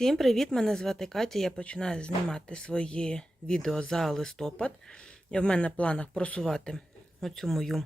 Всім привіт! Мене звати Катя. Я починаю знімати свої відео за листопад. В мене в планах просувати оцю мою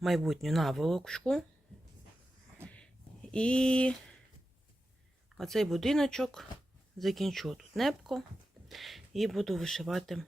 майбутню наволочку. І оцей будиночок закінчу тут небко і буду вишивати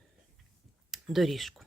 доріжку.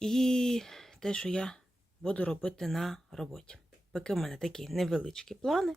І те, що я буду робити на роботі. Поки в мене такі невеличкі плани.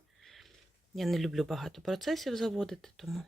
Я не люблю багато процесів заводити, тому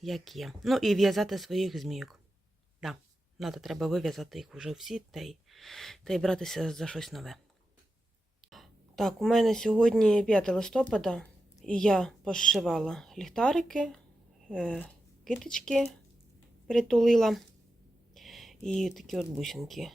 як є. Ну і в'язати своїх змійок. Да, надо, треба вив'язати їх вже всі та й, та й братися за щось нове. Так, у мене сьогодні 5 листопада, і я пошивала ліхтарики, е, китички притулила і такі от бусинки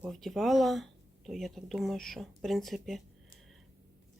повдівала. То я так думаю, що, в принципі,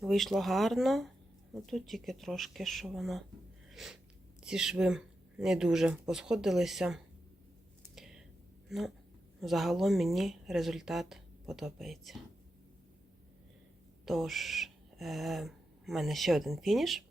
Вийшло гарно. Ну, Тут тільки трошки, що воно ці шви не дуже посходилися. Ну, загалом мені результат подобається. Тож, е, в мене ще один фініш.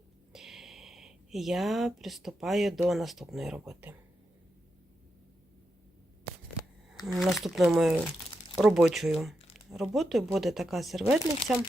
Я приступаю до наступної роботи. Наступною моєю робочою роботою буде така серветниця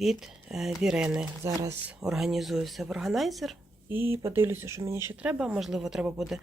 від е, Вірени. Зараз організую все в органайзер і подивлюся, що мені ще треба. Можливо, треба буде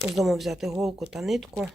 з дому взяти голку та нитку.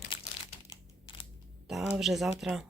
Та вже завтра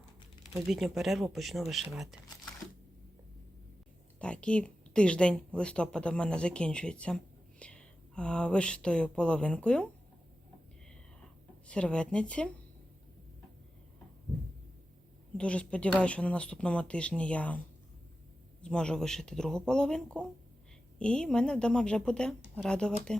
в обідню перерву почну вишивати. Так, і тиждень листопада в мене закінчується вишитою половинкою серветниці. Дуже сподіваюся, що на наступному тижні я зможу вишити другу половинку, і мене вдома вже буде радувати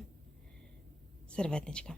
серветничка.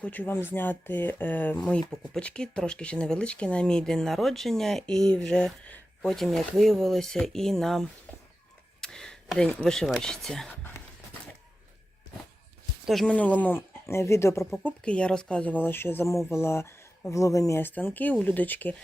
Хочу вам зняти е, мої покупочки, трошки ще невеличкі, на мій день народження, і вже потім, як виявилося, і на день вишивальщиці. Тож, в минулому відео про покупки я розказувала, що замовила в ловимі станки у людочки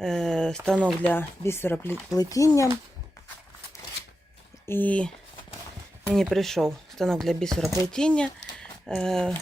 е, станок для бісероплетіння. І мені прийшов станок для бісероплетіння. Е,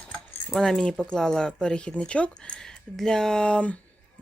Вона мені поклала перехідничок для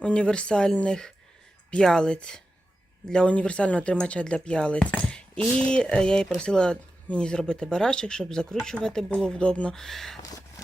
універсальних п'ялиць, для універсального тримача для п'ялиць. І е, я їй просила мені зробити барашек, щоб закручувати було вдобно.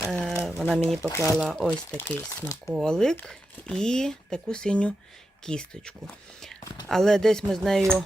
Е, Вона мені поклала ось такий смаколик і таку синю кісточку. Але десь ми з нею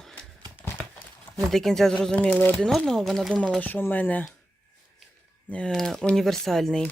не до кінця зрозуміли один одного. Вона думала, що в мене е, універсальний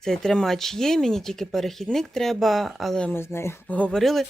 цей тримач є, мені тільки перехідник треба, але ми з нею поговорили.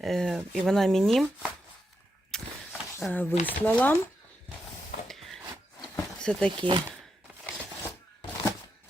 Е, і вона мені вислала все-таки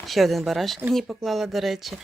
ще один барашок мені поклала, до речі.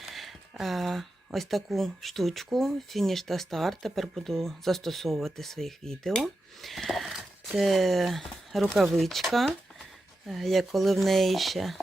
Ось таку штучку, фініш та старт. Тепер буду застосовувати своїх відео. Це рукавичка. Е, я коли в неї ще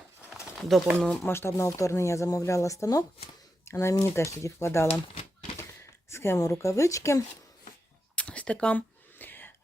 до повномасштабного вторгнення замовляла станок, вона мені теж тоді вкладала схему рукавички. Ось така.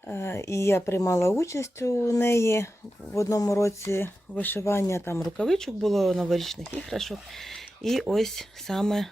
Е, і я приймала участь у неї в одному році вишивання. Там рукавичок було, новорічних іграшок. І ось саме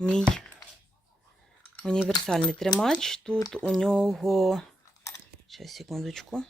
мій універсальний тримач. Тут у нього, зараз, секундочку,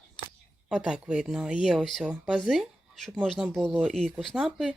отак видно, є ось пази, щоб можна було і куснапи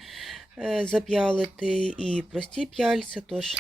е, зап'ялити, і прості п'яльця. Тож,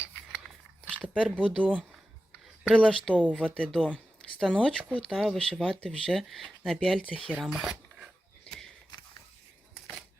тож тепер буду прилаштовувати до станочку та вишивати вже на п'яльцях і рамах.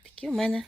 Такі у мене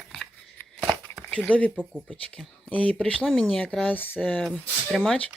чудові покупочки. І прийшло мені якраз е, тримач,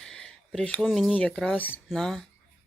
прийшло мені якраз на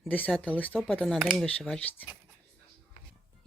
10 листопада на День вишивальщиці.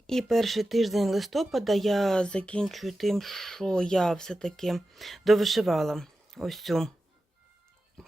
І перший тиждень листопада я закінчую тим, що я все-таки довишивала ось цю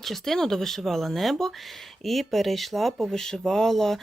частину, довишивала небо і перейшла, повишивала,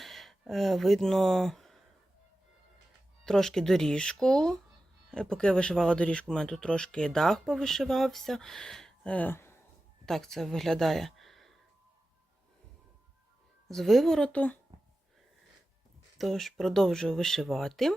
е, видно, трошки доріжку. Е, поки я вишивала доріжку, у мене тут трошки дах повишивався. Е, так це виглядає з вивороту. Тож продовжую вишивати.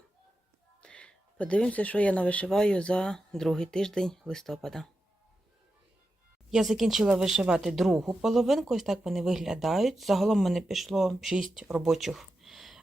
Подивимося, що я навишиваю за другий тиждень листопада. Я закінчила вишивати другу половинку, ось так вони виглядають. Загалом в мене пішло 6 робочих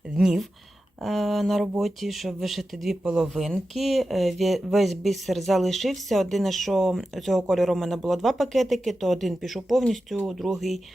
днів е, на роботі, щоб вишити дві половинки. Е, Весь бісер залишився. Один, що цього кольору у мене було два пакетики, то один пішов повністю, другий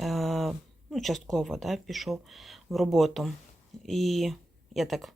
е, ну, частково да, пішов в роботу. І я так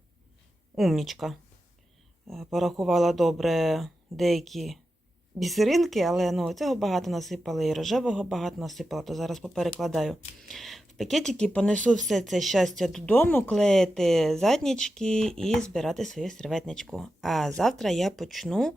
умнічка. Порахувала добре деякі бісеринки, але ну, цього багато насипала і рожевого багато насипала, то зараз поперекладаю в пакетики, понесу все це щастя додому, клеїти заднічки і збирати свою серветничку. А завтра я почну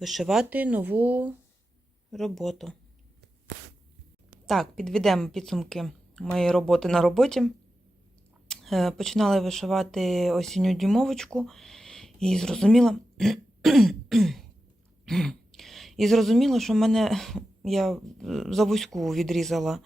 вишивати нову роботу. Так, підведемо підсумки моєї роботи на роботі. Е, Починала вишивати осінню дюймовочку і зрозуміла, і зрозуміла, що мене я за вузьку відрізала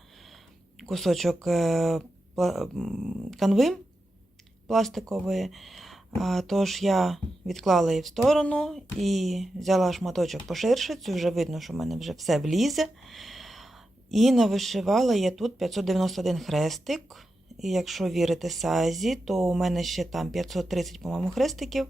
кусочок е, канви пластикової. Тож я відклала її в сторону і взяла шматочок поширше. Це вже видно, що в мене вже все влізе. І навишивала я тут 591 хрестик. І якщо вірити сазі, то у мене ще там 530, по-моєму, хрестиків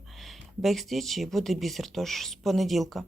бекстіч і буде бісер. Тож з понеділка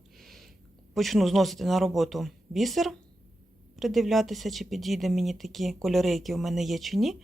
почну зносити на роботу бісер, придивлятися, чи підійде мені такі кольори, які у мене є, чи ні.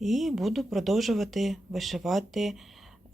І буду продовжувати вишивати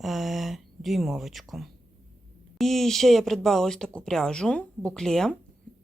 е, дюймовочку. І ще я придбала ось таку пряжу, букле,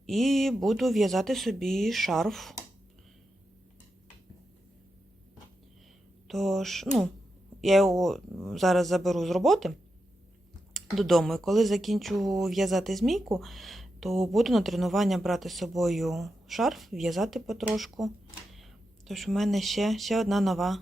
і буду в'язати собі шарф. Тож, ну, я його зараз заберу з роботи додому. І коли закінчу в'язати змійку, то буду на тренування брати з собою шарф, в'язати потрошку. Тож у мене ще, ще одна нова,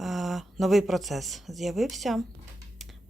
е, новий процес з'явився.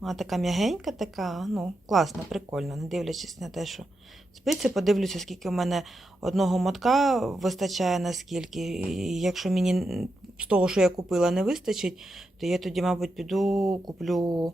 Вона така м'ягенька, така, ну, класна, прикольна, не дивлячись на те, що спиці, подивлюся, скільки в мене одного мотка вистачає наскільки. І якщо мені з того, що я купила, не вистачить, то я тоді, мабуть, піду куплю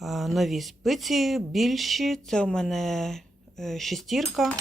нові спиці, більші. Це у мене е, шестірка.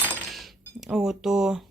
О, то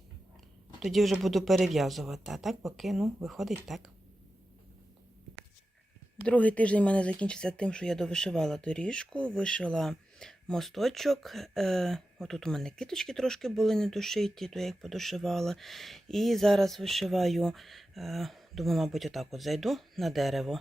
тоді вже буду перев'язувати. А так поки ну, виходить так. Другий тиждень в мене закінчиться тим, що я довишивала доріжку, вишила мосточок. Е, отут у мене киточки трошки були не дошиті, то я їх подошивала. І зараз вишиваю, е, думаю, мабуть, отак от зайду на дерево.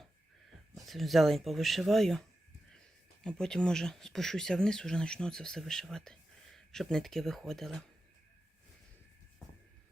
Зелень повишиваю, а потім, може, спущуся вниз, вже почну це все вишивати, щоб нитки виходили.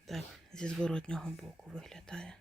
Так, зі зворотнього боку виглядає.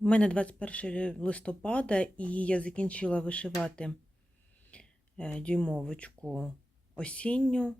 У мене 21 листопада, і я закінчила вишивати е, дюймовочку осінню.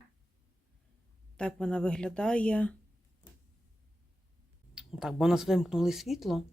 Так вона виглядає. Так, бо у нас вимкнули світло,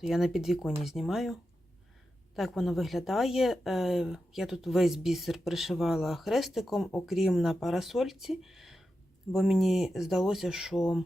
то я на підвіконні знімаю. Так воно виглядає. Е, Я тут весь бісер пришивала хрестиком, окрім на парасольці, бо мені здалося, що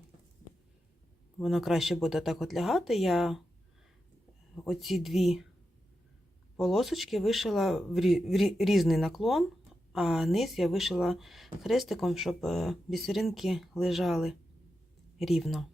воно краще буде так от лягати. Я оці дві полосочки вишила в рі- в рі- різний наклон, а низ я вишила хрестиком, щоб е, бісеринки лежали рівно.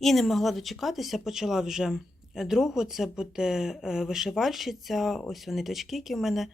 І не могла дочекатися, почала вже другу. Це буде е, вишивальщиця. Ось вони точки, які в мене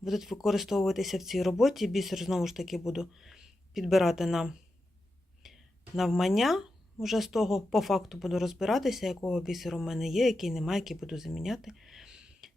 будуть використовуватися в цій роботі. Бісер знову ж таки буду підбирати на навмання. Вже з того по факту буду розбиратися, якого бісеру в мене є, який немає, який буду заміняти.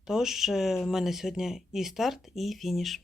Тож, е, в мене сьогодні і старт, і фініш.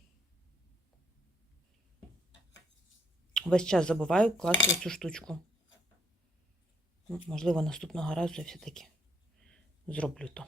Весь час забуваю класти цю штучку. Ну, Можливо, наступного разу я все-таки зроблю то.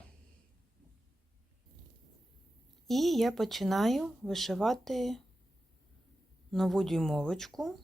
І я починаю вишивати нову дюймовочку,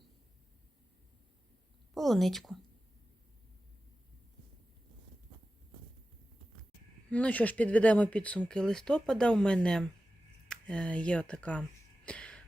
полуничку. Ну що ж, підведемо підсумки листопада. У мене е, є така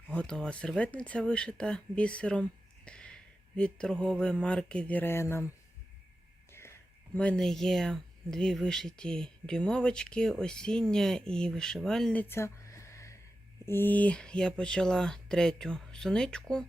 готова серветниця вишита бісером від торгової марки Вірена. У мене є дві вишиті дюймовочки, осіння і вишивальниця. І я почала третю суничку.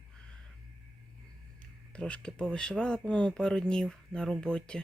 Трошки повишивала, по-моєму, пару днів на роботі.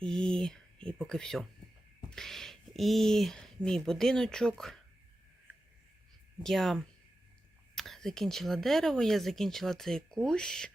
І, і поки все. І мій будиночок. Я закінчила дерево, я закінчила цей кущ.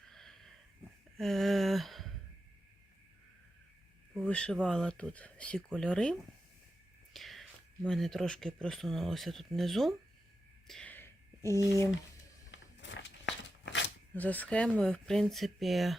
Е, повишивала тут всі кольори. У мене трошки просунулося тут внизу. І за схемою, в принципі,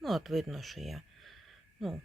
ну, от видно, що я, ну,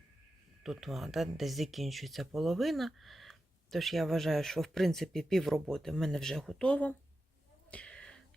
тут да, десь закінчується половина. Тож я вважаю, що, в принципі, пів роботи в мене вже готово.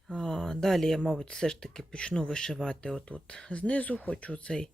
А, Далі я, мабуть, все ж таки почну вишивати отут знизу, хочу цей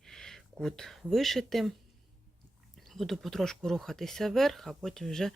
кут вишити. Буду потрошку рухатися вверх, а потім вже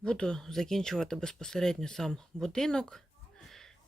буду закінчувати безпосередньо сам будинок.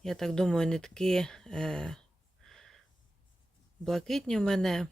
Я так думаю, нитки е, блакитні в мене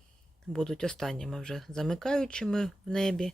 будуть останніми вже замикаючими в небі.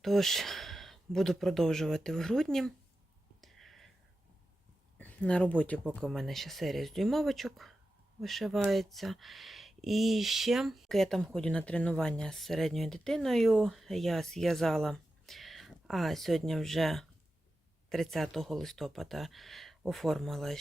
Тож, буду продовжувати в грудні. На роботі, поки у мене ще серія з вишивається. І ще я там ходжу на тренування з середньою дитиною. Я зв'язала, а сьогодні вже 30 листопада оформила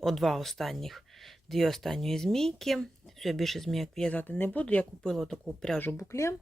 о, два останніх, дві останні змійки. Все, більше змійок в'язати не буду. Я купила таку пряжу букле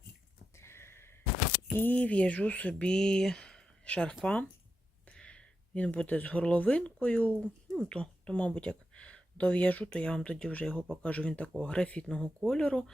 і в'яжу собі шарфа. Він буде з горловинкою. Ну, то, то, мабуть, як дов'яжу, то я вам тоді вже його покажу. Він такого графітного кольору.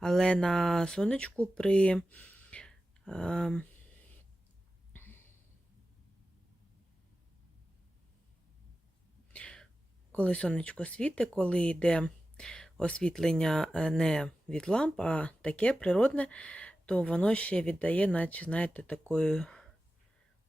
Але на сонечку при. Е, коли сонечко світить, коли йде освітлення е, не від ламп, а таке природне, то воно ще віддає, наче, знаєте, такою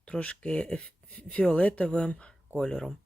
трошки фіолетовим кольором.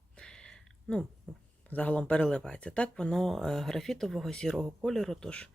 Ну, загалом переливається. Так, воно е, графітового сірого кольору. Тож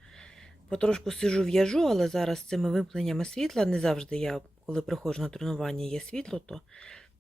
потрошку сижу в'яжу, але зараз з цими вимкненнями світла не завжди я, коли приходжу на тренування, є світло, то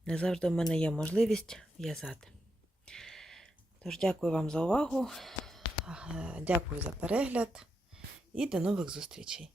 не завжди в мене є можливість в'язати. Тож, дякую вам за увагу, е, дякую за перегляд і до нових зустрічей.